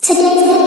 Today's